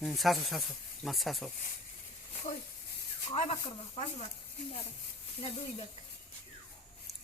হুম শাসো শাসো মাছ শাসো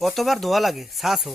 কতবার ধোয়া লাগে? শাসো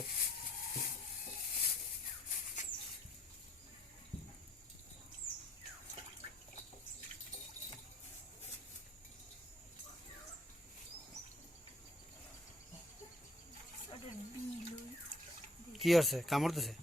কি হচ্ছে কামড় দিছে?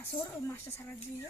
আসর মাছটা সারা দিয়ে।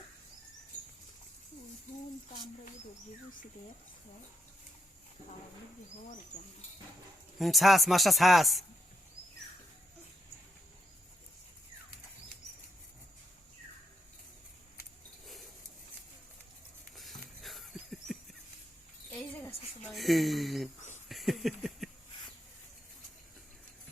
হুম শ্বাস মাছটা শ্বাস এই জায়গা শাসা দাও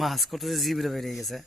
মাছ কত যে জিবরে বেরিয়ে গেছে।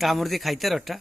কামড় দিয়ে খাইতে আর ওটা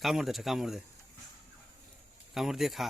কামড় দেটা কামড় দে। কামড় দিয়ে খা।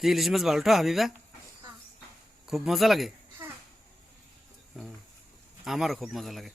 তুই ইলিশ মাছ ভালোটা হাবিবা খুব মজা লাগে? হ্যাঁ। আমারও খুব মজা লাগে।